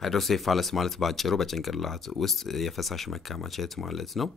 hydrocephalus ማለት በአጭሩ በጭንቅላት ውስጥ የፈሳሽ መከማቸት ማለት ነው።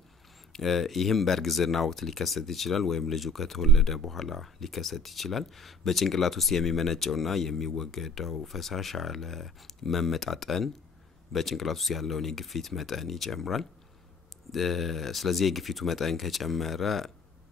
ይህም በእርግዝና ወቅት ሊከሰት ይችላል፣ ወይም ልጁ ከተወለደ በኋላ ሊከሰት ይችላል። በጭንቅላት ውስጥ የሚመነጨውና የሚወገደው ፈሳሽ ያለ መመጣጠን በጭንቅላት ውስጥ ያለውን የግፊት መጠን ይጨምራል። ስለዚህ የግፊቱ መጠን ከጨመረ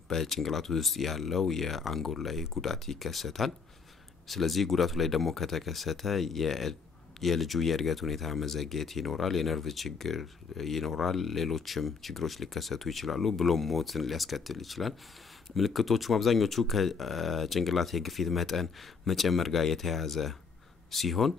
በጭንቅላቱ ውስጥ ያለው የአንጎል ላይ ጉዳት ይከሰታል። ስለዚህ ጉዳቱ ላይ ደግሞ ከተከሰተ የልጁ የእድገት ሁኔታ መዘግየት ይኖራል፣ የነርቭ ችግር ይኖራል፣ ሌሎችም ችግሮች ሊከሰቱ ይችላሉ፣ ብሎም ሞትን ሊያስከትል ይችላል። ምልክቶቹም አብዛኞቹ ከጭንቅላት የግፊት መጠን መጨመር ጋር የተያያዘ ሲሆን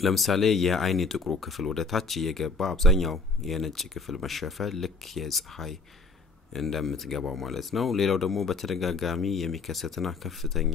ለምሳሌ የአይን ጥቁሩ ክፍል ወደ ታች እየገባ አብዛኛው የነጭ ክፍል መሸፈን ልክ የፀሐይ እንደምትገባው ማለት ነው። ሌላው ደግሞ በተደጋጋሚ የሚከሰትና ከፍተኛ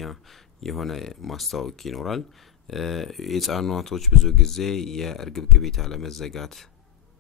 የሆነ ማስታወክ ይኖራል። የህጻናቶች ብዙ ጊዜ የእርግብግቢት አለመዘጋት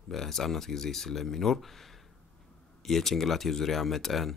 በህጻናት ጊዜ ስለሚኖር የጭንቅላት የዙሪያ መጠን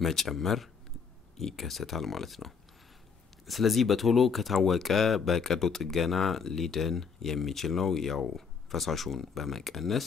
መጨመር ይከሰታል ማለት ነው። ስለዚህ በቶሎ ከታወቀ በቀዶ ጥገና ሊድን የሚችል ነው። ያው ፈሳሹን በመቀነስ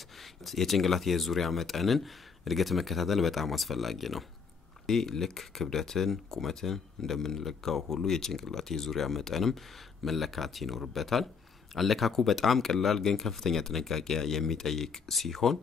የጭንቅላት የዙሪያ መጠንን እድገት መከታተል በጣም አስፈላጊ ነው። ልክ ክብደትን፣ ቁመትን እንደምንለካው ሁሉ የጭንቅላት የዙሪያ መጠንም መለካት ይኖርበታል። አለካኩ በጣም ቀላል ግን ከፍተኛ ጥንቃቄ የሚጠይቅ ሲሆን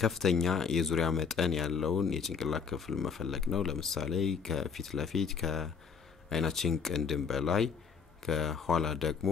ከፍተኛ የዙሪያ መጠን ያለውን የጭንቅላት ክፍል መፈለግ ነው። ለምሳሌ ከፊት ለፊት ከአይናችን ቅንድም በላይ ከኋላ ደግሞ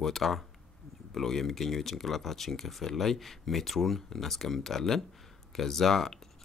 ወጣ ብሎ የሚገኘው የጭንቅላታችን ክፍል ላይ ሜትሩን እናስቀምጣለን። ከዛ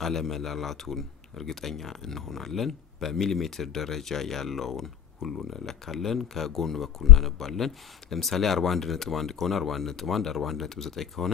አለመላላቱን እርግጠኛ እንሆናለን። በሚሊሜትር ደረጃ ያለውን ሁሉ እንለካለን። ከጎን በኩል እናነባለን። ለምሳሌ 41 ነጥብ 1 ከሆነ 41 ነጥብ 1፣ 41 ነጥብ 9 ከሆነ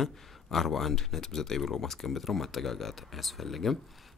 41 ነጥብ 9 ብሎ ማስቀመጥ ነው። ማጠጋጋት አያስፈልግም።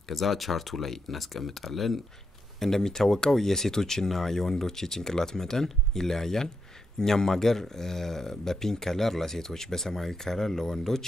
ከዛ ቻርቱ ላይ እናስቀምጣለን። እንደሚታወቀው የሴቶችና የወንዶች የጭንቅላት መጠን ይለያያል። እኛም ሀገር በ pink color ለሴቶች፣ በሰማያዊ color ለወንዶች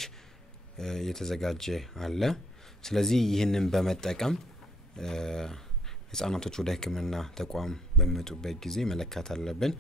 የተዘጋጀ አለ። ስለዚህ ይህንን በመጠቀም ህጻናቶች ወደ ሕክምና ተቋም በሚመጡበት ጊዜ መለካት አለብን።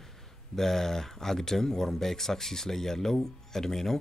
በአግድም ወይም በኤክስ አክሲስ ላይ ያለው እድሜ ነው።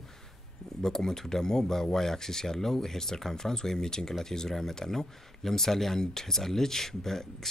በቁመቱ ደግሞ በ y axis ያለው head circumference ወይም የጭንቅላት የዙሪያ መጠን ነው። ለምሳሌ አንድ ህጻን ልጅ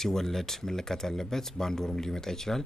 ሲወለድ መለካት አለበት። በአንድ ወሩም ሊመጣ ይችላል፣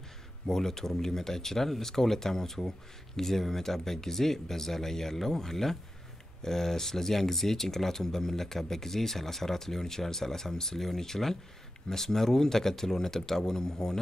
በሁለት ወሩም ሊመጣ ይችላል። እስከ ሁለት አመቱ ጊዜ በመጣበት ጊዜ በዛ ላይ ያለው አለ። ስለዚህ ያን ጊዜ ጭንቅላቱን በምንለካበት ጊዜ 34 ሊሆን ይችላል፣ 35 ሊሆን ይችላል። መስመሩን ተከትሎ ነጠብጣቡንም ሆነ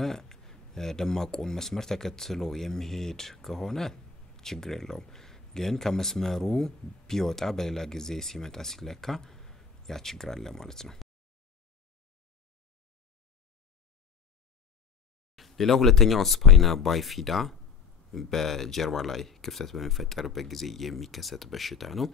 ደማቁን መስመር ተከትሎ የሚሄድ ከሆነ ችግር የለውም። ግን ከመስመሩ ቢወጣ በሌላ ጊዜ ሲመጣ ሲለካ ያ ችግር አለ ማለት ነው። ሌላው ሁለተኛው spina bifida በጀርባ ላይ ክፍተት በሚፈጠርበት ጊዜ የሚከሰት በሽታ ነው።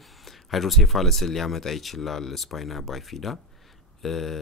hydrocephalus ን ሊያመጣ ይችላል spina bifida።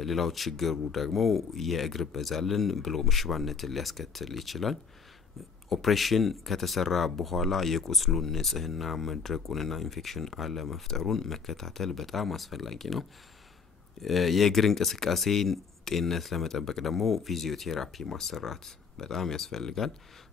ሌላው ችግሩ ደግሞ የእግር መዛልን ብሎም ሽባነትን ሊያስከትል ይችላል። ኦፕሬሽን ከተሰራ በኋላ የቁስሉን ንጽህና መድረቁንና ኢንፌክሽን አለመፍጠሩን መከታተል በጣም አስፈላጊ ነው። የእግር እንቅስቃሴ ጤንነት ለመጠበቅ ደግሞ ፊዚዮቴራፒ ማሰራት በጣም ያስፈልጋል።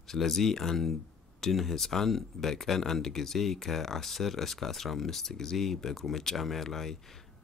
ስለዚህ አንድን ህፃን በቀን አንድ ጊዜ ከ10 እስከ 15 ጊዜ በእግሩ መጫሚያ ላይ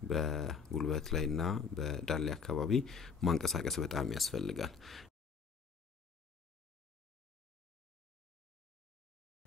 በጉልበት ላይ እና በዳሌ አካባቢ ማንቀሳቀስ በጣም ያስፈልጋል።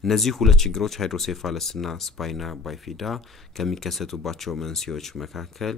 እነዚህ ሁለት ችግሮች hydrocephalus እና spina bifida ከሚከሰቱባቸው መንስኤዎች መካከል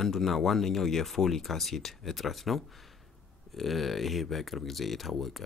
አንዱና ዋነኛው የ folic acid እጥረት ነው። ይሄ በቅርብ ጊዜ የታወቀ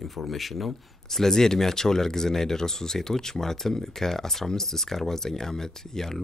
information ነው። ስለዚህ እድሜያቸው ለእርግዝና የደረሱ ሴቶች ማለትም ከ15 እስከ 49 ዓመት ያሉ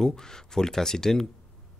folic acid ን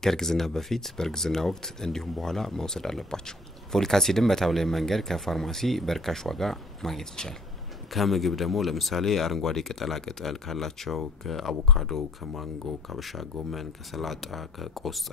ከእርግዝና በፊት፣ በእርግዝና ወቅት እንዲሁም በኋላ መውሰድ አለባቸው። folic acid ን በ tablet መንገድ ከፋርማሲ በርካሽ ዋጋ ማግኘት ይቻላል። ከምግብ ደግሞ ለምሳሌ አረንጓዴ ቅጠላ ቅጠል ካላቸው ከአቮካዶ፣ ከማንጎ፣ ከአበሻ ጎመን፣ ከሰላጣ፣ ከቆስጣ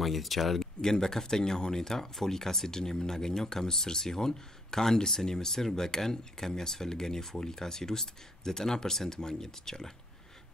ማግኘት ይቻላል። ግን በከፍተኛ ሁኔታ folic acid ን የምናገኘው ከምስር ሲሆን ከአንድ ስኒ ምስር በቀን ከሚያስፈልገን የ folic acid ውስጥ 90 percent ማግኘት ይቻላል።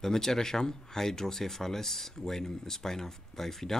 በመጨረሻም hydrocephalus ወይም spina bifida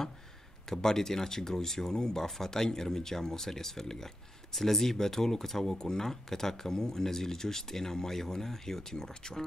ከባድ የጤና ችግሮች ሲሆኑ በአፋጣኝ እርምጃ መውሰድ ያስፈልጋል። ስለዚህ በቶሎ ከታወቁና ከታከሙ እነዚህ ልጆች ጤናማ የሆነ ህይወት ይኖራቸዋል።